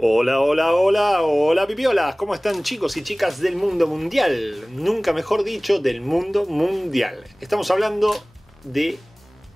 Hola, hola, hola, hola pipiolas, ¿cómo están chicos y chicas del mundo mundial? Nunca mejor dicho, del mundo mundial. Estamos hablando de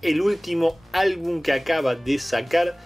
el último álbum que acaba de sacar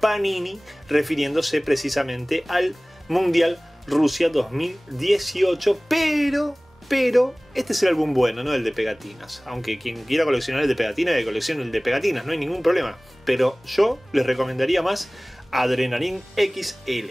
Panini, refiriéndose precisamente al Mundial Rusia 2018, pero pero este es el álbum bueno, no el de pegatinas. Aunque quien quiera coleccionar el de pegatinas, que coleccione el de pegatinas, no hay ningún problema. Pero yo les recomendaría más Adrenaline XL,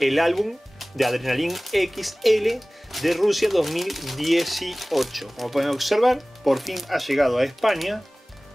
el álbum de Adrenaline XL de Rusia 2018. Como pueden observar, por fin ha llegado a España,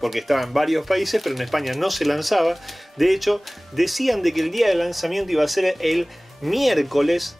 porque estaba en varios países, pero en España no se lanzaba. De hecho, decían de que el día de lanzamiento iba a ser el miércoles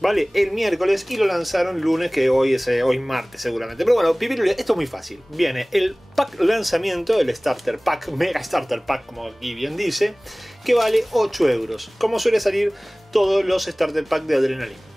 ¿vale? El miércoles y lo lanzaron lunes, que hoy es eh, hoy martes seguramente. Pero bueno, esto es muy fácil. Viene el pack lanzamiento, el starter pack, mega starter pack, como aquí bien dice, que vale 8 euros, como suele salir todos los starter pack de Adrenaline.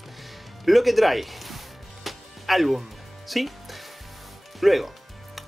Lo que trae, álbum, ¿sí? Luego,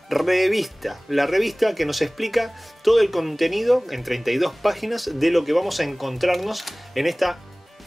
revista, la revista que nos explica todo el contenido en 32 páginas de lo que vamos a encontrarnos en esta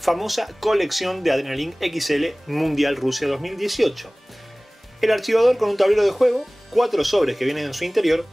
famosa colección de Adrenaline XL Mundial Rusia 2018. El archivador con un tablero de juego, cuatro sobres que vienen en su interior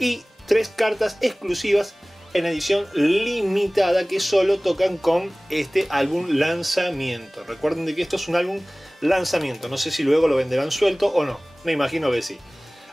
y tres cartas exclusivas en edición limitada que solo tocan con este álbum lanzamiento. Recuerden de que esto es un álbum lanzamiento, no sé si luego lo venderán suelto o no, me imagino que sí.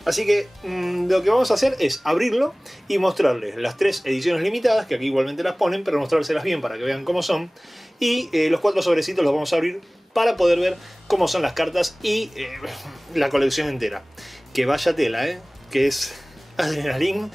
Así que mm, lo que vamos a hacer es abrirlo y mostrarles las tres ediciones limitadas, que aquí igualmente las ponen, pero mostrárselas bien para que vean cómo son. Y eh, los cuatro sobrecitos los vamos a abrir para poder ver cómo son las cartas y eh, la colección entera. Que vaya tela, ¿eh? Que es Adrenalin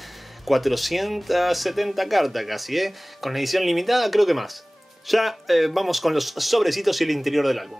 470 cartas casi, ¿eh? Con edición limitada creo que más. Ya eh, vamos con los sobrecitos y el interior del álbum.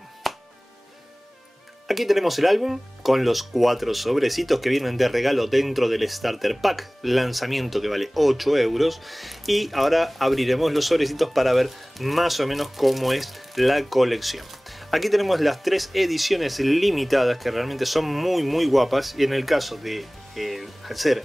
Aquí tenemos el álbum con los cuatro sobrecitos que vienen de regalo dentro del Starter Pack, lanzamiento que vale 8 euros. Y ahora abriremos los sobrecitos para ver más o menos cómo es la colección. Aquí tenemos las tres ediciones limitadas que realmente son muy muy guapas y en el caso de hacer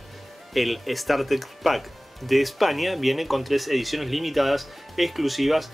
el Starter Pack de España viene con tres ediciones limitadas exclusivas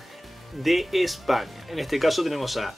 de España. En este caso tenemos a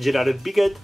Gerard Piquet,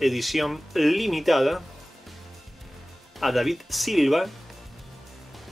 edición limitada a David Silva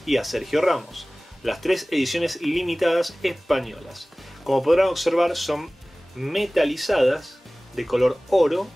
y a Sergio Ramos. Las tres ediciones limitadas españolas. Como podrán observar son metalizadas de color oro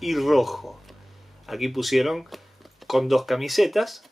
y rojo. Aquí pusieron con dos camisetas,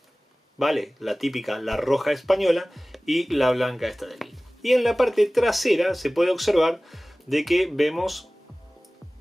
¿vale? La típica, la roja española y la blanca esta de aquí. Y en la parte trasera se puede observar de que vemos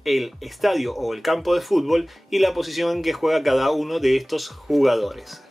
el estadio o el campo de fútbol y la posición en que juega cada uno de estos jugadores.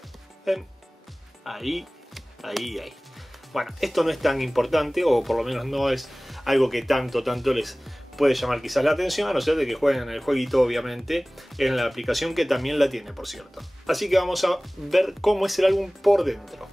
Ahí, ahí, ahí. Bueno, esto no es tan importante, o por lo menos no es algo que tanto, tanto les puede llamar quizás la atención, a no ser de que jueguen el jueguito, obviamente, en la aplicación que también la tiene, por cierto. Así que vamos a ver cómo es el álbum por dentro.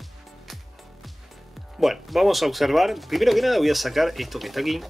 Bueno, vamos a observar. Primero que nada voy a sacar esto que está aquí,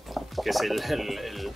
que es el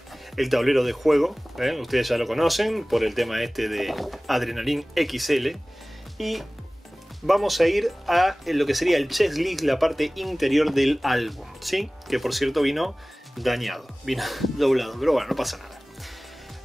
tablero de juego. ¿eh? Ustedes ya lo conocen por el tema este de Adrenaline XL. Y vamos a ir a lo que sería el chest list, la parte interior del álbum. ¿sí? Que por cierto vino dañado, vino doblado, pero bueno, no pasa nada.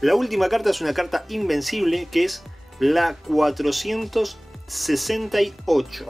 La última carta es una carta invencible que es la 468.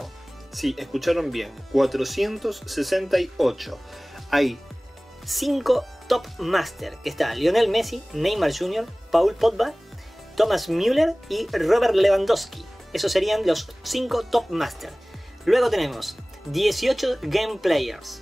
Sí, escucharon bien, 468. Hay 5 Top Master, que está Lionel Messi, Neymar Jr., Paul Pogba, Thomas Müller y Robert Lewandowski. Esos serían los 5 Top Master. Luego tenemos 18 Game Players,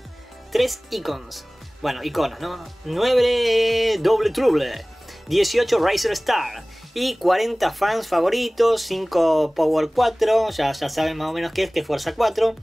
3 Icons, bueno, iconos, ¿no? 9 Double Trouble, 18 Racer Star y 40 fans favoritos, 5 Power 4, ya, ya saben más o menos qué es, que Fuerza 4,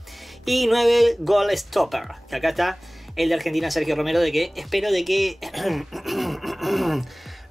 y 9 Goal Stopper, que acá está el de Argentina Sergio Romero, de que espero de que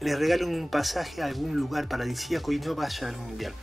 le regalo un pasaje a algún lugar paradisíaco y no vaya al mundial.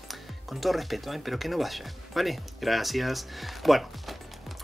Con todo respeto, ¿eh? pero que no vaya. ¿Vale? Gracias. Bueno,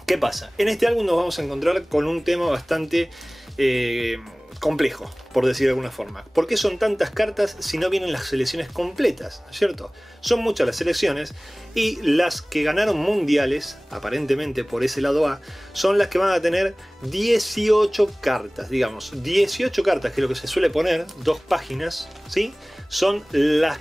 ¿qué pasa? En este álbum nos vamos a encontrar con un tema bastante eh, complejo, por decir de alguna forma. ¿Por qué son tantas cartas si no vienen las selecciones completas? ¿Cierto? Son muchas las selecciones y las que ganaron mundiales, aparentemente por ese lado A, son las que van a tener 18 cartas, digamos, 18 cartas, que es lo que se suele poner, dos páginas, ¿sí? Son las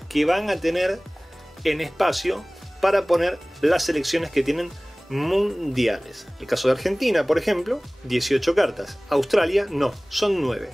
que van a tener en espacio para poner las selecciones que tienen mundiales. El caso de Argentina, por ejemplo, 18 cartas. Australia, no, son 9.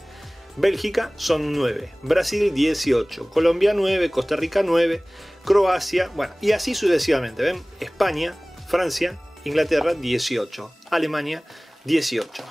Bélgica son 9. Brasil 18. Colombia 9. Costa Rica 9. Croacia, bueno, y así sucesivamente. ¿Ven? España, Francia, Inglaterra 18. Alemania 18.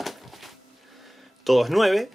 Todos 9.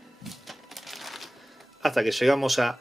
Hasta que llegamos a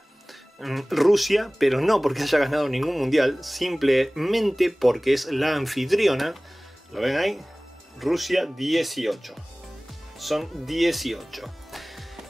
mm, Rusia, pero no porque haya ganado ningún mundial, simplemente porque es la anfitriona ¿Lo ven ahí? Rusia 18. Son 18.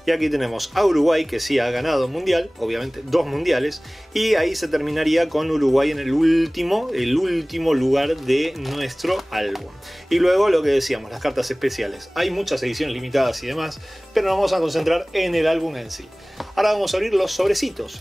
Y aquí tenemos a Uruguay, que sí ha ganado mundial, obviamente dos mundiales, y ahí se terminaría con Uruguay en el último, el último lugar de nuestro álbum. Y luego lo que decíamos, las cartas especiales. Hay muchas ediciones limitadas y demás, pero nos vamos a concentrar en el álbum en sí. Ahora vamos a abrir los sobrecitos.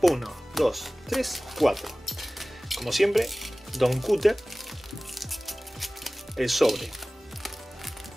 1, 2, 3, 4. Como siempre, Don Cutter el sobre.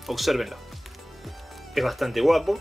Obsérvenlo. Es bastante guapo.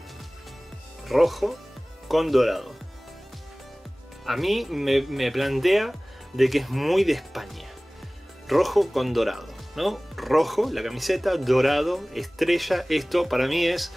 Rojo con dorado. A mí me, plantea de que es muy de España. Rojo con dorado. ¿no? Rojo, la camiseta, dorado, estrella. Esto para mí es...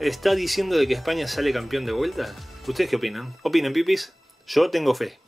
¿Está diciendo de que España sale campeón de vuelta? ¿Ustedes qué opinan? ¿Opinan, pipis? Yo tengo fe.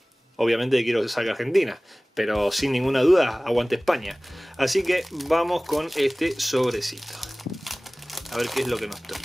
Obviamente quiero que salga Argentina, pero sin ninguna duda aguante España. Así que vamos con este sobrecito. A ver qué es lo que nos toca.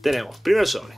Tenemos, primer sobre.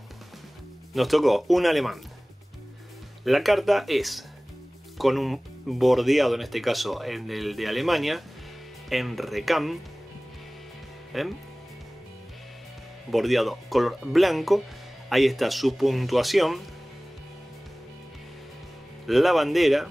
Nos tocó un alemán. La carta es con un bordeado, en este caso en el de Alemania, en recam. Bordeado color blanco. Ahí está su puntuación. La bandera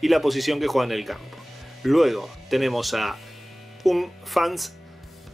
y la posición que juega en el campo. Luego tenemos a un fans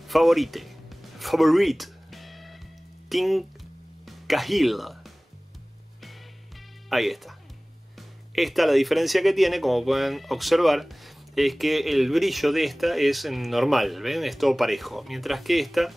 favorite, favorite, Tim Cahill. Ahí está. Esta la diferencia que tiene, como pueden observar, es que el brillo de esta es normal, ¿ven? Es todo parejo. Mientras que esta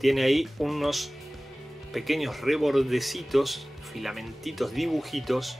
tiene ahí unos pequeños rebordecitos, filamentitos, dibujitos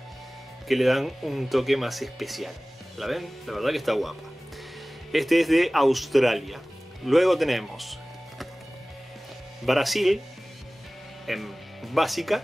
que le dan un toque más especial. ¿La ven? La verdad que está guapa. Este es de Australia. Luego tenemos Brasil en básica.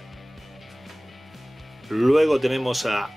Luego tenemos a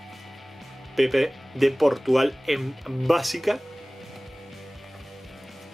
Pepe de Portugal en básica.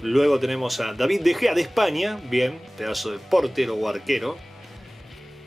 Luego tenemos a David De Gea de España, bien, pedazo de portero o arquero,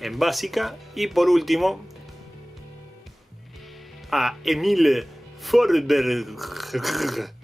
en básica. Y por último, a Emile Forsberg.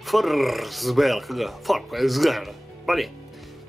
Forsberg. Forsberg. Vale.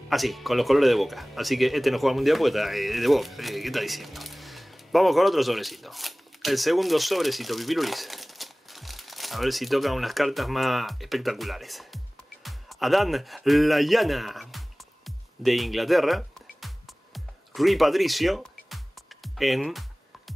Así, con los colores de boca. Así que este no juega mundial porque está eh, de boca. Eh, ¿Qué está diciendo? Vamos con otro sobrecito. El segundo sobrecito, Pipirulis. A ver si tocan unas cartas más espectaculares. Adán Layana de Inglaterra. Rui Patricio en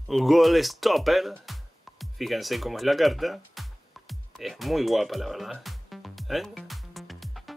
Goal Stopper Fíjense cómo es la carta. Es muy guapa, la verdad.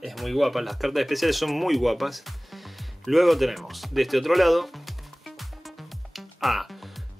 Es muy guapa. Las cartas especiales son muy guapas. Luego tenemos de este otro lado a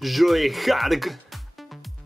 Joe Hark,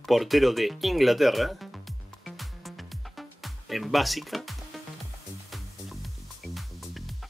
portero de Inglaterra, en básica.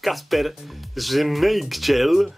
Casper Schmeichel,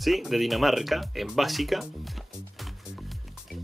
¿sí? de Dinamarca, en básica.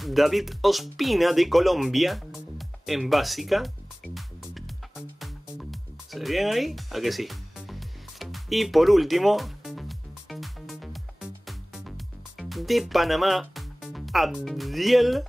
David Ospina de Colombia en básica. ¿Se ve bien ahí? ¿A que sí? Y por último, de Panamá, Abdiel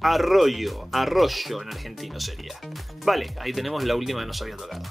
Arroyo. Arroyo en argentino sería. Vale, ahí tenemos la última que nos había tocado.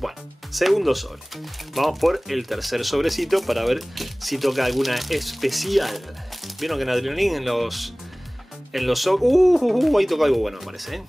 Bueno, segundo sobre. Vamos por el tercer sobrecito para ver si toca alguna especial. Vieron que en Adrenalin en los en los... Uh, uh, uh, ahí toca algo bueno, parece. ¿eh?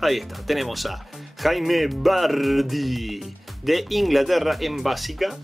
Ahí está. Tenemos a Jaime Bardi de Inglaterra en básica.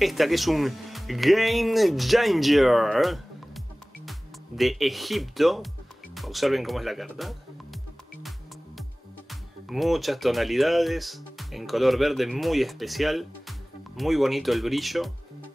esta que es un Game Changer de Egipto. Observen cómo es la carta. Muchas tonalidades en color verde muy especial. Muy bonito el brillo.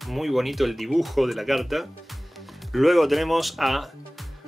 Muy bonito el dibujo de la carta. Luego tenemos a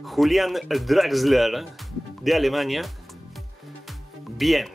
Julian Draxler de Alemania. Bien.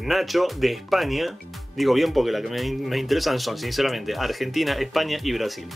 Nacho de España. Digo bien porque las que me, interesan son, sinceramente, Argentina, España y Brasil.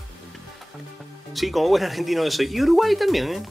Sí, como buen argentino soy. Y Uruguay también, ¿eh?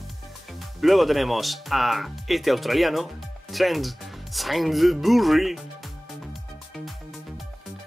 Luego tenemos a este australiano, Trent Sainsbury.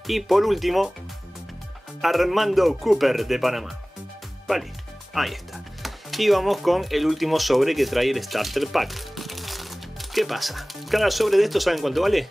Y por último, Armando Cooper de Panamá. Vale, ahí está. Y vamos con el último sobre que trae el Starter Pack. ¿Qué pasa? Cada sobre de esto, ¿saben cuánto vale?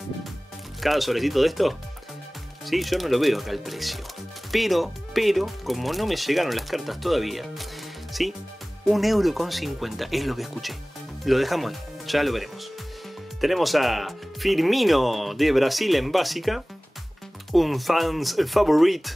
Cada sobrecito de esto. Sí, yo no lo veo acá el precio. Pero, pero, como no me llegaron las cartas todavía, ¿sí? Un euro con 50 es lo que escuché. Lo dejamos ahí, ya lo veremos. Tenemos a Firmino de Brasil en básica. Un fans favorite.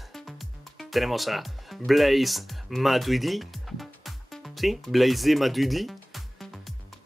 Tenemos a Blaze Matuidi. ¿Sí? Blaze Matuidi.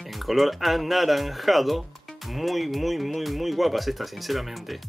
En color anaranjado. Muy, muy, muy, muy guapas estas, sinceramente.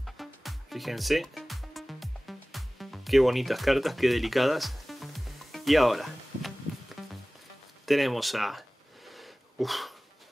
Fíjense. Qué bonitas cartas, qué delicadas. Y ahora. Tenemos a...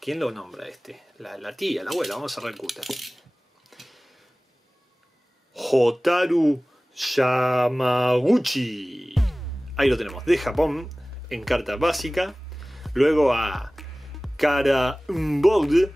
¿Quién lo nombra este? La, tía, la abuela, vamos a cerrar el cúter. Hotaru Yamaguchi. Ahí lo tenemos, de Japón, en carta básica. Luego a Kara Mbold,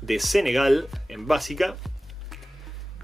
de Senegal, en básica.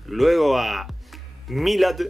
Luego a Milad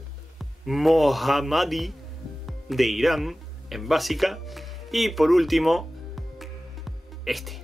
Mohammadi, de Irán, en básica. Y por último, este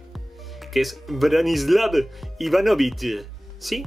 que es Branislav Ivanovic, ¿sí?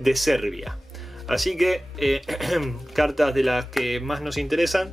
De Serbia. Así que eh, cartas de las que más nos interesan,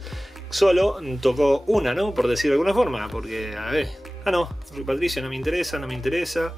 solo tocó una, ¿no? Por decir de alguna forma, porque, a ver, ah, no, Patricia no me interesa, no me interesa,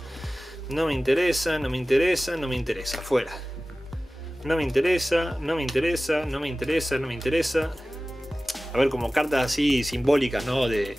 no me interesa, no me interesa, no me interesa, fuera. No me interesa, no me interesa, no me interesa, no me interesa. A ver, como cartas así simbólicas, ¿no? de,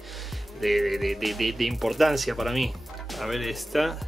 de importancia para mí. A ver esta.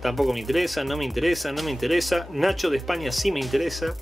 Tampoco me interesa, no me interesa, no me interesa. Nacho de España sí me interesa.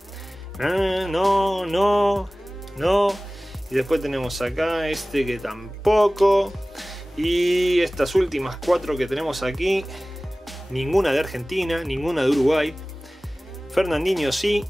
Ah, no, no, no. Y después tenemos acá este que tampoco. Y estas últimas cuatro que tenemos aquí. Ninguna de Argentina, ninguna de Uruguay. Fernandinho sí,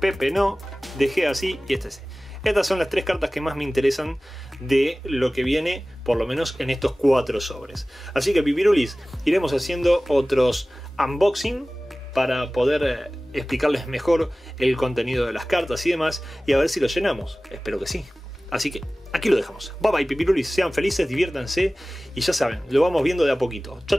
Pepe no, dejé así y este sí. Estas son las tres cartas que más me interesan de lo que viene, por lo menos en estos cuatro sobres. Así que Pipirulis, iremos haciendo otros unboxing para poder eh, explicarles mejor el contenido de las cartas y demás y a ver si lo llenamos. Espero que sí. Así que aquí lo dejamos. Bye bye Pipirulis, sean felices, diviértanse y ya saben, lo vamos viendo de a poquito. Chau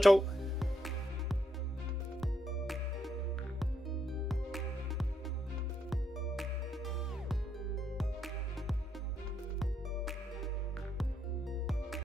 chau.